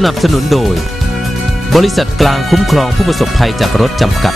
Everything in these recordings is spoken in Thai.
สนับสนุนโดย บริษัทกลางคุ้มครองผู้ประสบภัยจากรถจำกัด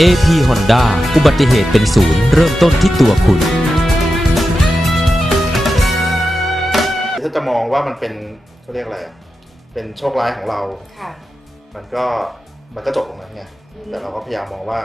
AP Honda อุบัติเหตุเป็นศูนย์เริ่มต้นที่ตัวคุณ ถ้าจะมองว่ามันเป็นเขาเรียกอะไรอะเป็นโชคร้ายของเรา ค่ะ มันก็มันก็จบตรงนั้นไงแต่เราก็พยายามมองว่า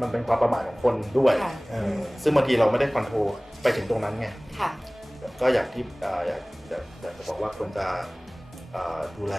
มันเป็นความประมาทของคนด้วยค่ะเออซึ่งบางทีเราไม่ได้คอนโทรลไปถึงตรงนั้นไง ค่ะ ก็อย่างที่เอ่ออยากอยากอยากจะบอกว่าควรจะเอ่อดูแล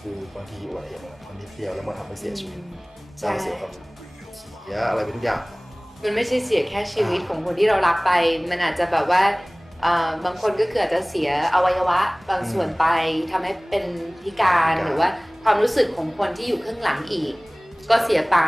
คือบางทีอุบัติเหตุมันนิดเดียวแล้วมันทำให้เสียชีวิตใช่เสียความเสียอะไรไปทุกอย่าง มันไม่ใช่เสียแค่ชีวิตของคนที่เรารักไป มันอาจจะแบบว่าเอ่อบางคนก็คืออาจจะเสียอวัยวะบางส่วนไปทำให้เป็นพิการพิการหรือว่าความรู้สึกของคนที่อยู่ข้างหลังอีก ก็เสียไป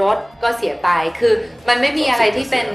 รถก็เสียไปคือมันไม่มีอะไรที่เป็น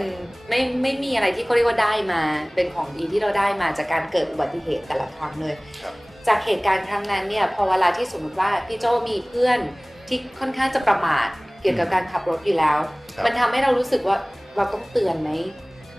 ไม่ไม่มีอะไรที่เขาเรียกว่าได้มา เป็นของดีที่เราได้มาจากการเกิดอุบัติเหตุแต่ละครั้งเลยครับจากเหตุการณ์ครั้งนั้นเนี่ยพอเวลาที่สมมติว่าพี่โจมีเพื่อนที่ค่อนข้างจะประมาทเกี่ยวกับการขับรถอยู่แล้วครับมันทำให้เรารู้สึกว่าเราต้องเตือนไหม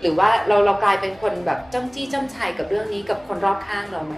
หรือว่าเราเรากลายเป็นคนแบบจ้ำจี้จ้ำชัยกับเรื่องนี้กับคนรอบข้างเราไหม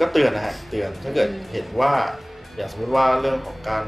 ก็เตือนนะฮะเตือนถ้าเกิดอืมเห็นว่าอย่างสมมติว่าเรื่องของการ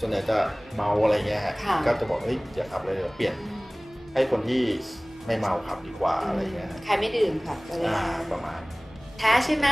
ส่วนใหญ่จะเมาอะไรเงี้ยฮะค่ะก็จะบอกเฮ้ยอย่าขับเลยเดี๋ยวเปลี่ยน ให้คนที่ไม่เมาขับดีกว่าอะไรเงี้ยฮะใครไม่ดื่มค่ะอะไรอ่านะประมาณแท้ใช่ไหม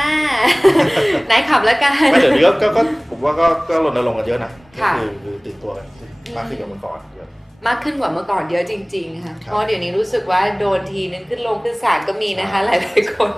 ไหนขับแล้วกันไม่เดี๋ยวนี้ก็ก็ก็ผมว่าก็ก็รณรงค์กันเยอะนะก็ค่ะคือคือตื่นตัวกันขึ้นมากขึ้นกว่าเมื่อก่อนเยอะมากขึ้นกว่าเมื่อก่อนเยอะจริง ๆ ค่ะครับเพราะเดี๋ยวนี้รู้สึกว่าโดนทีนึงขึ้นลงขึ้นศาลก็มีนะคะ หลายๆคน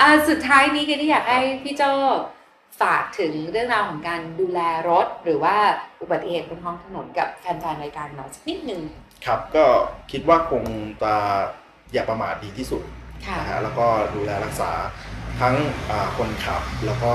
อ่าสุดท้ายนี้ก็ที่อยากให้พี่โจฝากถึงเรื่องราวของการดูแลรถ หรือว่าอุบัติเหตุบนท้องถนนกับแฟนๆรายการเราสักนิดหนึ่ง ครับก็คิดว่าคงจะอย่าประมาทดีที่สุดค่ะนะฮะแล้วก็ดูแลรักษาทั้งอ่าคนขับแล้วก็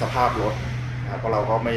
สภาพรถนะครับเพราะเราก็ไม่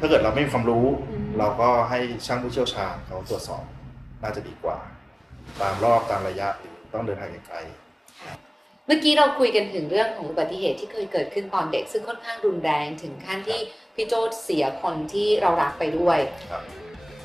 ถ้าเกิดเราไม่มีความรู้อืมเราก็ให้ช่างผู้เชี่ยวชาญเขาตรวจสอบน่าจะดีกว่า ตามรอบตามระยะหรือต้องเดินทางไกลเมื่อกี้เราคุยกันถึงเรื่องของอุบัติเหตุที่เคยเกิดขึ้นตอนเด็ก ซึ่งค่อนข้างรุนแรงถึงขั้นที่พี่โจเสียคนที่เรารักไปด้วยครับ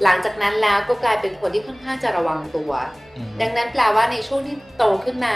หลังจากนั้นแล้วก็กลายเป็นคนที่ค่อนข้างจะระวังตัวอืมดังนั้นแปลว่าในช่วงที่โตขึ้นมา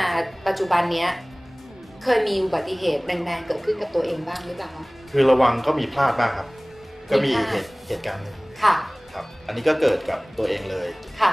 ปัจจุบันเนี้ยเคยมีอุบัติเหตุแรงๆเกิดขึ้นกับตัวเองบ้างหรือเปล่าคะคือระวังก็มีพลาดบ้างครับ ก็มีมีพลาดเหตุเหตุการณ์หนึ่งค่ะ ครับ อันนี้ก็เกิดกับตัวเองเลยค่ะ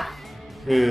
คือ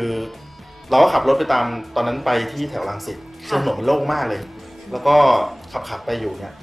เราก็ขับรถไปตามตอนนั้นไปที่แถวรังสิตค่ะซึ่งถนนมันโล่งมากเลย แล้วก็ขับขับไปอยู่เนี่ย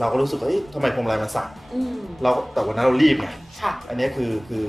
เราก็รู้สึกว่าเฮ้ยทำไมพวงมาลัยมันสั่นอืมเราแต่วันนั้นเรารีบไงค่ะอันนี้คือคือ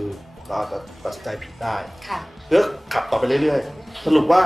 เราตัดสินใจผิดได้ค่ะเลือกขับต่อไปเรื่อยๆ สรุปว่า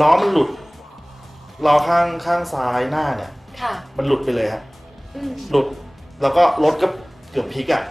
ล้อมันหลุดล้อข้างข้างซ้ายหน้าเนี่ย ค่ะมันหลุดไปเลยฮะอืมหลุดแล้วก็รถก็เกือบพลิกอะ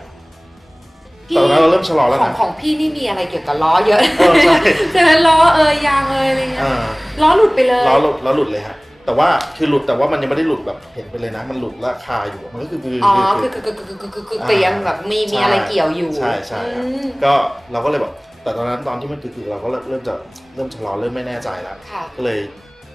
พี่ตอนนั้นเราเริ่มชะลอแล้วของนะของพี่นี่มีอะไรเกี่ยวกับล้อเยอะเออใช่ใช่ไหมล้อเอยยางเอยอะไรเงี้ยอ่าล้อหลุดไปเลย ล้อหลุดล้อหลุดเลยฮะ แต่ว่าคือหลุดแต่ว่ามันยังไม่ได้หลุดแบบเห็นไปเลยนะ มันหลุดและคาอยู่มันก็คือคืออ๋อคืคือคือคือคือคือคือคืออ่าเตรียมแบบมีมีอะไรเกี่ยวอยู่ใช่ใช่ครับอืมก็เราก็เลยแบบแต่ตอนนั้นตอนที่มันคือๆเราก็เริ่มจะเริ่มชะลอเริ่มไม่แน่ใจแล้วค่ะก็เลย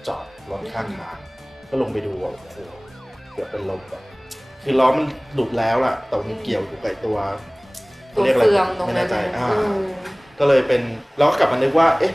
จอดรถข้างทางก็ลงไปดูว่าโอ้โหเกือบเป็นลมแบบคือล้อมันหลุดแล้วล่ะแต่มันเกี่ยวอยู่กับไอ้ตัวตัวขารียกะไรเฟืองตรงไม่นั้แน่นใจอ่าอืมก็เลยเป็นเราก็กลับมานึกว่า เอ๊ะ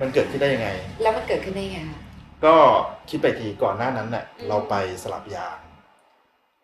มันเกิดขึ้นได้ยังไง แล้วมันเกิดขึ้นได้ไงคะ ก็คิดไปทีก่อนหน้านั้นเนี่ยอืมเราไปสลับยาง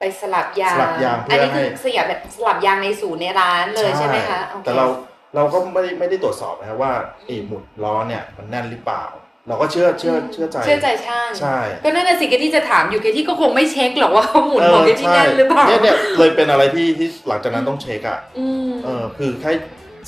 ไปสลับยางสลับยางเพื่ออันนี้คือให้สลับแบบสลับยางในศูนย์ในร้านเลยใช่ไหมคะโอคแต่เราเราก็ไม่ได้ไม่ได้ตรวจสอบนะครับว่าไอ้หมุดล้อเนี่ยมันแน่นหรือเปล่า เราก็เชื่อเชื่อเชื่อใจเชื่อใจช่างใช่ก็นั่นน่ะสิเกที่จะถามอยู่เกที่ก็คงไม่เช็คหรอกว่าเขาหมุนของเกที่ใช่แน่นหรือเปล่าเนี่ยเนี่ยเลยเป็นอะไรที่ที่หลังจากนั้นต้องเช็คอะอืมเออคือแค่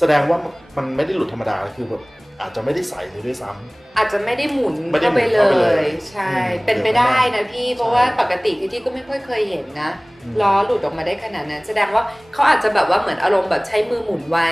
แสดงว่ามันไม่ได้หลุดธรรมดาคือแบบ อาจจะไม่ได้ใส่เลยด้วยซ้ำอาจจะไม่ได้หมุนไม่ได้เข้าไปหมุนเลเข้าไปเลยยใช่อืมเป็นไปได้นะพี่ เพราะว่าใช่ปกติเกที่ก็ไม่ค่อยเคยเห็นนะอืมล้อหลุดออกมาได้ขนาดนั้น แสดงว่าเขาอาจจะแบบว่าเหมือนอารมณ์แบบใช้มือหมุนไว้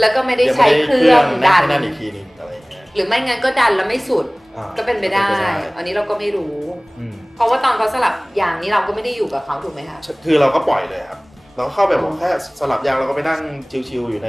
แล้วก็ไม่ได้ยังใช้เครื่องแน่ดันนแน่นอีกทีหนึงอะไรอย่างเงี้ยหรือไม่งั้นก็ดันแล้วไม่สุดอ่าก็เป็นไปได้เป็นอันนี้เราก็ไม่รู้อืมเพราะว่าตอนเขาสลับอย่างนี้เราก็ไม่ได้อยู่กับเขาถูกไหมคะคือเราก็ปล่อยเลยครับเราก็เข้าไปบอกแค่สลับยางเราก็ไปนั่งชิวๆอยู่ใน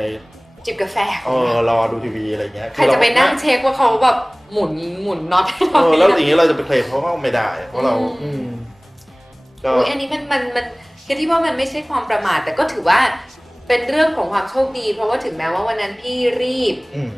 จิบกาแฟเออรอดูทีวีอะไรเงี้ยใครจะไปนั่งเช็คว่าเขาแบบหมุนหมุนน็อตให้เอเราอแล้วอย่างนี้เราจะไปเคลมเขาก็ไม่ได้ เพราะเราอืมอืมก็อุ๊ยอันนี้มันมันมันคือที่ว่ามันไม่ใช่ความประมาท แต่ก็ถือว่าเป็นเรื่องของความโชคดี เพราะว่าถึงแม้ว่าวันนั้นพี่รีบอืม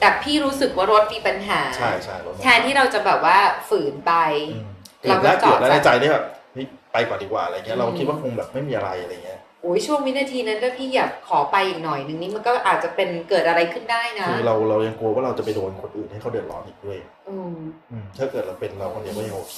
แต่พี่รู้สึกว่ารถมีปัญหา ใช่ใช่รถมันแทนที่เราจะแบบว่าฝืนไปอืมเราเกิดก็แล้วจอดเกิดแล้วในใจนี่แบบเฮ้ยไปก่อนดีกว่าอะไรเงี้ยเราอืมคิดว่าคงแบบไม่มีอะไรอะไรเงี้ยโอ้ยช่วงวินาทีนั้นถ้าพี่อยากขอไปอีกหน่อยหนึ่งนี่มันก็อาจจะเป็นเกิดอะไรขึ้นได้นะคือเราเรายังกลัวว่าเราจะไปโดนคนอื่นให้เขาเดือดร้อนอีกด้วยอืมอืมถ้าเกิดเราเป็นเราคนเดียวก็ยังโอเค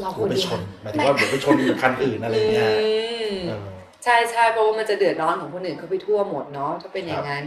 เราหครือนไปเดียชวนหมายถึงว่าเดี๋ยวไปชนคันอื่นอะไรเงี้ยอืมเออใช่ใช่เพราะว่ามันจะเดือดร้อนของคนอื่นเขาไปทั่วหมดเนาะถ้าเป็นอย่างนั้น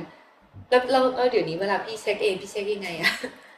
แล้วแล้วแล้วเดี๋ยวนี้เวลาพี่เช็คเองพี่เช็คยังไงอะ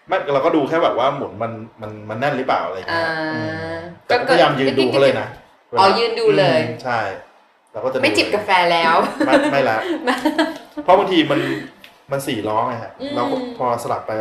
ไม่เราก็ดูแค่แบบว่าหมุนมันมันมันแน่นหรือเปล่าอะไรเงี้ยอ่าอืมแต่ก็พยายามยืนดูเขาเลยนะ อ๋อยืนดูเลยอืมใช่ เราก็จะไม่จิบกาแฟแล้วไม่ไม่ละเพราะบางทีมันมันสี่ล้อไงฮะอืมเราก็พอสลับไป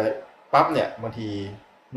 ปั๊บเนี่ยบางที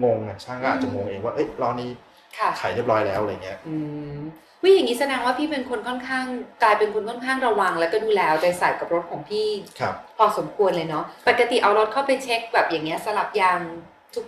งงไงช่างก็อาจจะงงเองว่าเอ้ยล้อนี้ค่ะไขเรียบร้อยแล้วอะไรเงี้ยอืมวิอย่างนี้แสดงว่าพี่เป็นคนค่อนข้างกลายเป็นคนค่อนข้างระวัง แล้วก็ดูแลเอาใจใส่กับรถของพี่ครับพอสมควรเลยเนาะปกติเอารถเข้าไปเช็คแบบอย่างเงี้ยสลับยาง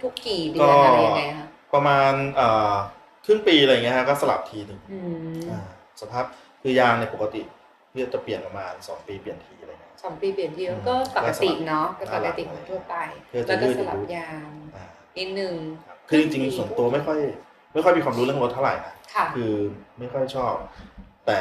ทุกๆกี่เดือนก็อะไรยังไงคะประมาณเอ่อครึ่งปีอะไรเงี้ยฮะก็สลับทีหนึ่งอืมอ่าสภาพ คือยางในยปกติพี่จะเปลี่ยนประมาณสองปีเปลี่ยนทีอะไรเงี้ย สองปีเปลี่ยนทีอืมก็ปกติเนาะก็ก็ปสลักบติของทั่วไปเพื่อจะแล้วก็ยืดสลับอายุยางอ่านิดนึงครับคือจริงๆส่วนตัวไม่ค่อย ไม่ค่อยมีความรู้เรื่องรถเท่าไหร่นะค่ะคือไม่ค่อยชอบ แต่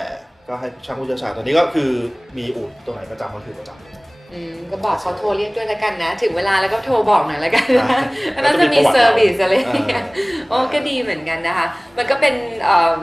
ก็ให้ช่างผู้เชี่ยวชาญตอนนี้ก็คือมีอู่ตรงไหนประจำก็คือประจำเลยอืมก็บอกเขาโทรเรียกด้วยแล้วกันนะ ถึงเวลาแล้วก็โทรบอกหน่อยแล้วกันอ่านะแล้วจะมีเซอร์วิสอะไรอย่างเงี้ยอ่าโอ้ก็ดีเหมือนกันนะคะ มันก็เป็นเอิ่ม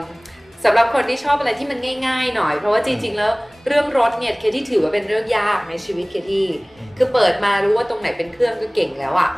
สำหรับคนที่ชอบอะไรที่มันง่าย ๆ หน่อย เพราะว่าจริง ๆ แล้วเรื่องรถเนี่ยเคที่ถือว่าเป็นเรื่องยากในชีวิตเคที่คือเปิดมารู้ว่าตรงไหนเป็นเครื่องก็เก่งแล้วอะ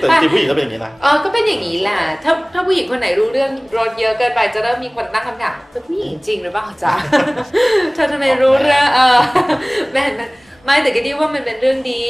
แต่จริงๆผู้หญิงก็เป็นอย่างนี้นะเออก็เป็นอย่างนี้แหละถ้าถ้าผู้หญิงคนไหนรู้เรื่องรถเยอะเกินไปจะเริ่มมีคนตั้งคำถามเธอผู้หญิงจริงหรือเปล่าจ๊ะเธอทำไมรู้เรื่องเออแม่นไม่แต่ก็ที่ว่ามันเป็นเรื่องดี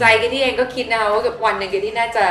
ใจก็ที่เองก็คิดนะว่ากับวันหนึ่งก็ที่น่าจะ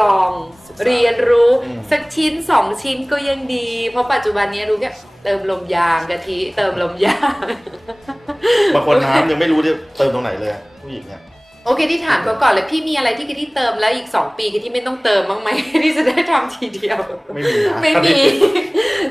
ลองศึกษาเรียนรู้อืม สักชิ้นสองชิ้นก็ยังดี เพราะปัจจุบันนี้รู้แค่เติมลมยางกะทิเติมลมยาง บางคนน้ำยังไม่รู้จะเติมตรงไหนเลยอะผู้หญิงเนี่ย โอเคที่ถามเขาก่อนเลยพี่มีอะไรที่กะที่เติมแล้วอีกสองปีกะที่ไม่ต้องเติมบ้างไหม ที่จะได้ทำทีเดียว ไม่มีนะไม่มี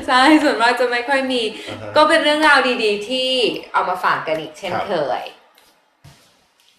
ใช่ส่วนมากจะไม่ค่อยมี อ่าฮะ ก็เป็นเรื่องราวดีๆ ที่เอามาฝากกันอีกเช่นครับ เคย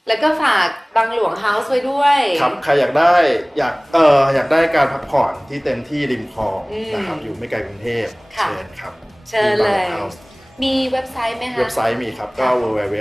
แล้วก็ฝากบางหลวงเฮาส์ไว้ด้วยครับใครอยากได้อยากเอออยากได้การพักผ่อนที่เต็มที่ริมคลองอืมนะครับอยู่ไม่ไกลกรุงเทพค่ะเชิญครับเชิญเลยที่บางหวง House มีเว็บไซต์ไหมคะเว็บไซต์มีครับก็ www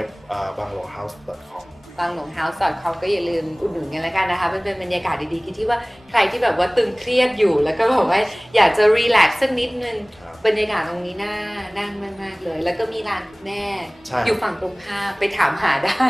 บางหลวง house com บางหลวงเฮาส์ .com ก็อย่าลืมอุดหนุนกันแล้วกันนะคะมันเป็นบรรยากาศดีๆคิดที่ว่าใครที่แบบว่าตึงเครียดอยู่แล้วก็แบบว่าอยากจะรีแลกซ์สักนิดนึงครับบรรยากาศตรงนี้น่านั่งมากๆเลย แล้วก็มีร้านคุณแม่ใช่อยู่ฝั่งตรงข้ามไปถามหาได้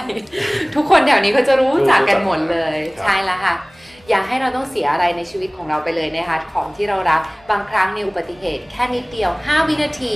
ทุกคนแถวนี้เขาจะรู้จักกันหมดเลยครับใช่แล้วค่ะอย่าให้เราต้องเสียอะไรในชีวิตของเราไปเลยนะคะของที่เรารักบางครั้งในอุบัติเหตุแค่นิดเดียว 5 วินาที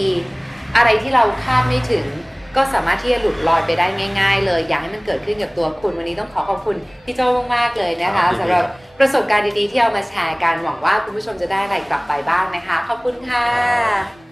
อะไรที่เราคาดไม่ถึง ก็สามารถที่จะหลุดลอยไปได้ง่าย ๆ เลยอยากให้มันเกิดขึ้นกับตัวคุณ วันนี้ต้องขอขอบคุณพี่โจ้มากๆเลยนะคะครับยินดีสำหรับครับประสบการณ์ดีๆที่เอามาแชร์กันหวังว่าคุณผู้ชมจะได้อะไรกลับไปบ้างนะคะ ขอบคุณค่ะ